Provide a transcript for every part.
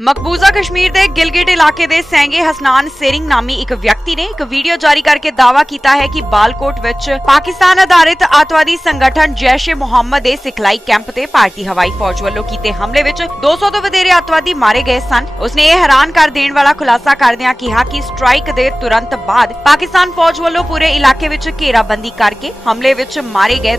ਮਕਬੂਜ਼ਾ ਕਸ਼ਮੀਰ ਦੇ ਗਿਲਗਿਟ ਇਲਾਕੇ ਦੇ ਸੈਂਗੇ ਹਸਨਾਨ ਸੇਰਿੰਗ ਨਾਮੀ ਇੱਕ ਵਿਅਕਤੀ ਨੇ ਇੱਕ ਵੀਡੀਓ ਜਾਰੀ ਕਰਕੇ ਦਾਅਵਾ ਕੀਤਾ ਹੈ ਕਿ ਬਾਲਕੋਟ ਵਿੱਚ ਪਾਕਿਸਤਾਨ ਆਧਾਰਿਤ ਆਤਵਾਦੀ ਸੰਗਠਨ ਜੈਸ਼-ਏ ਮੁਹੰਮਦ ਦੇ ਸਿਖਲਾਈ ਕੈਂਪ ਤੇ ਭਾਰਤੀ ਹਵਾਈ ਫੌਜ ਵੱਲੋਂ ਕੀਤੇ ਹਮਲੇ ਵਿੱਚ 200 ਤੋਂ ਵਧੇਰੇ ਆਤਵਾਦੀ ਮਾਰੇ ਗਏ ਸਨ। ਉਸਨੇ ਇਹ ਹੈਰਾਨ ਕਰ ਦੇਣ ਵਾਲਾ ਖੁਲਾਸਾ ਕਰਦਿਆਂ ਕਿਹਾ ਕਿ ਸਟ੍ਰਾਈਕ ਦੇ ਤੁਰੰਤ ਬਾਅਦ ਪਾਕਿਸਤਾਨ ਫੌਜ ਵੱਲੋਂ ਪੂਰੇ ਇਲਾਕੇ ਵਿੱਚ ਘੇਰਾਬੰਦੀ ਕਰਕੇ ਹਮਲੇ ਵਿੱਚ ਮਾਰੇ ਗਏ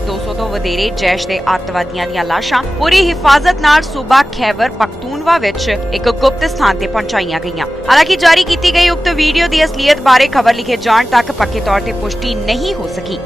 200 ਤੋਂ ਵਧੇਰੇ ਜੈਸ਼ ਦੇ ਆਤਵਾਦੀਆਂ ਦੀਆਂ ਲਾਸ਼ਾਂ। ਪੂਰੀ ਹਿਫਾਜ਼ਤ ਨਾਲ ਸੂਬਾ ਖੈਬਰ ਪਖਤੂਨਵਾ ਵਿੱਚ ਇੱਕ ਗੁਪਤ ਸਥਾਨ ਤੇ ਪਹੁੰਚਾਈਆਂ ਗਈਆਂ। ਹਾਲਾਂਕਿ ਜਾਰੀ ਕੀਤੀ ਗਈ ਉਕਤ ਵੀਡੀਓ ਦੀ ਅਸਲੀਅਤ ਬਾਰੇ ਖਬਰ ਲਿਖੇ ਜਾਣ ਤੱਕ ਪੱਕੇ ਤੌਰ ਤੇ ਪੁਸ਼ਟੀ ਨਹੀਂ ਹੋ ਸਕੀ।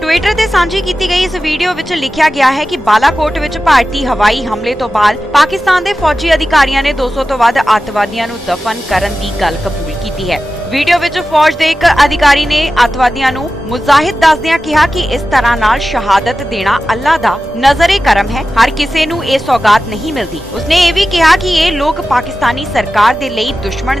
ਟਵਿੱਟਰ ਤੇ ਸਾਂਝੀ ਕੀਤੀ ਗਈ ਇਸ ਵੀਡੀਓ ਵਿੱਚ ਲਿਖਿਆ ਗਿਆ ਹੈ ਕਿ ਬਾਲਾਕੋਟ ਵਿੱਚ ਭਾਰਤੀ ਹਵਾਈ ਹਮਲੇ ਤੋਂ ਬਾਅਦ ਪਾਕਿਸਤਾਨ ਦੇ ਫੌਜੀ ਅਧਿਕਾਰੀਆਂ ਨੇ 200 ਤੋਂ ਵੱਧ ਅੱਤਵਾਦੀਆਂ ਨੂੰ ਦਫਨ ਕਰਨ ਦੀ ਗੱਲ ਕਬੂਲ ਕੀਤੀ ਹੈ। ਵੀਡੀਓ ਵਿੱਚ ਫੌਜ ਦੇ ਇੱਕ ਅਧਿਕਾਰੀ ਨੇ ਅੱਤਵਾਦੀਆਂ ਨੂੰ ਮੁਜ਼ਾਹਿਦ ਦੱਸਦਿਆਂ ਕਿਹਾ ਕਿ ਇਸ ਤਰ੍ਹਾਂ ਨਾਲ ਸ਼ਹਾਦਤ ਦੇਣਾ ਅੱਲਾ ਦਾ ਨਜ਼ਰੇ ਕਰਮ ਹੈ ਹਰ ਕਿਸੇ ਨੂੰ ਇਹ ਸੌਗਾਤ ਨਹੀਂ ਮਿਲਦੀ ਉਸਨੇ ਇਹ ਵੀ ਕਿਹਾ ਕਿ ਇਹ ਲੋਕ ਪਾਕਿਸਤਾਨੀ ਸਰਕਾਰ ਦੇ ਲਈ ਦੁਸ਼ਮਣ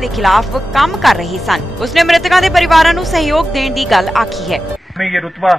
ਦੇ ਖਿਲਾਫ ਕੰਮ ਕਰ ਰਹੇ ਸਨ ਉਸਨੇ ਮ੍ਰਿਤਕਾਂ ਦੇ ਪਰਿਵਾਰਾਂ ਨੂੰ ਸਹਿਯੋਗ ਦੇਣ ਦੀ ਗੱਲ ਆਖੀ ਹੈ में ये रुतबा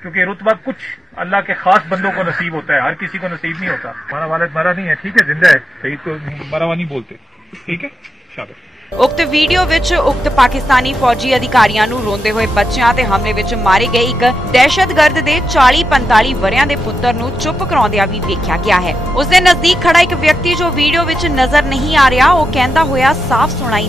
क्योंकि रुतबा कुछ अल्लाह के खास बंदों को नसीब होता है हर किसी को नसीब नहीं होता हमारा वालिद मरा नहीं है ठीक है जिंदा है सही तो मरा हुआ नहीं बोलते ठीक है शाबाश ਉਕਤ ਵੀਡੀਓ ਵਿੱਚ ਉਕਤ ਪਾਕਿਸਤਾਨੀ ਫੌਜੀ ਅਧਿਕਾਰੀਆਂ ਨੂੰ ਰੋਂਦੇ ਹੋਏ ਬੱਚਿਆਂ ਤੇ ਹਮਲੇ ਵਿੱਚ ਮਾਰੇ ਗਏ ਇੱਕ ਦਹਿਸ਼ਤਗਰਦ ਦੇ 40-45 ਵਰਿਆਂ ਦੇ ਪੁੱਤਰ ਨੂੰ ਚੁੱਪ ਕਰਾਉਂਦਿਆਂ ਵੀ ਵੇਖਿਆ ਗਿਆ ਹੈ ਉਸ ਦੇ ਨਜ਼ਦੀਕ ਖੜਾ ਇੱਕ ਵਿਅਕਤੀ ਜੋ ਵੀਡੀਓ ਵਿੱਚ ਨਜ਼ਰ ਨਹੀਂ ਆ ਰਿਹਾ ਉਹ ਕਹਿੰਦਾ ਹੋਇਆ ਸਾਫ਼ ਸੁਣਾਈ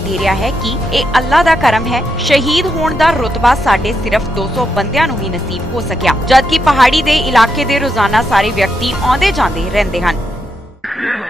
ਦੇ ਰਿਹਾ ਹੈ ਕਿ ਇਹ ਅੱਲਾ ਦਾ ਕਰਮ ਹੈ ਸ਼ਹੀਦ ਹੋਣ ਦਾ ਰੁਤਬਾ ਸਾਡੇ ਸਿਰਫ 200 ਬੰਦਿਆਂ ਨੂੰ ਹੀ ਨਸੀਬ ਹੋ ਸਕਿਆ ਜਦਕਿ ਪਹਾੜੀ ਦੇ ਇਲਾਕੇ ਦੇ ਰੋਜ਼ਾਨਾ ਸਾਰੇ ਵਿਅਕਤੀ ਆਉਂਦੇ ਜਾਂਦੇ ਰਹਿੰਦੇ ਹਨ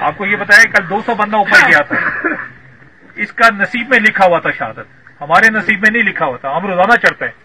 आपको ये बताया कल 200 बंदा ऊपर गया था इसका नसीब में लिखा हुआ था शहादत हमारे नसीब में नहीं लिखा हुआ था हम रोजाना चढ़ते हैं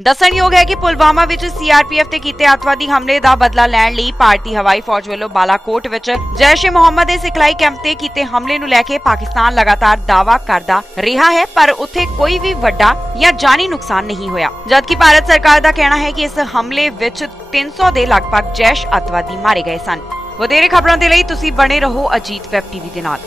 ਦੱਸਣਯੋਗ ਹੈ ਕਿ ਪੁਲਵਾਮਾ ਵਿੱਚ ਸੀਆਰਪੀਐਫ ਤੇ ਕੀਤੇ ਅੱਤਵਾਦੀ ਹਮਲੇ ਦਾ ਬਦਲਾ ਲੈਣ ਲਈ ਭਾਰਤੀ ਹਵਾਈ ਫੌਜ ਵੱਲੋਂ ਬਾਲਾਕੋਟ ਵਿੱਚ ਜੈਸ਼-ਏ ਮੁਹੰਮਦ ਦੇ ਸਿਖਲਾਈ ਕੈਂਪ ਤੇ ਕੀਤੇ ਹਮਲੇ ਨੂੰ ਲੈ ਕੇ ਪਾਕਿਸਤਾਨ ਲਗਾਤਾਰ ਦਾਅਵਾ ਕਰਦਾ ਰਿਹਾ ਹੈ ਪਰ ਉੱਥੇ ਕੋਈ ਵੀ ਵੱਡਾ ਜਾਂ ਜਾਨੀ ਨੁਕਸਾਨ ਨਹੀਂ ਹੋਇਆ ਜਦਕਿ ਭਾਰਤ ਸਰਕਾਰ ਦਾ ਕਹਿਣਾ ਹੈ ਕਿ ਇਸ ਹਮਲੇ ਵਿੱਚ 300 ਦੇ ਲਗਭਗ ਜੈਸ਼ ਅੱਤਵਾਦੀ ਮਾਰੇ ਗਏ ਸਨ ਵਧੇਰੇ ਖਬਰਾਂ ਦੇ ਲਈ ਤੁਸੀਂ ਬਣੇ ਰਹੋ ਅਜੀਤ ਵੈਬ ਟੀਵੀ ਦੇ ਨਾਲ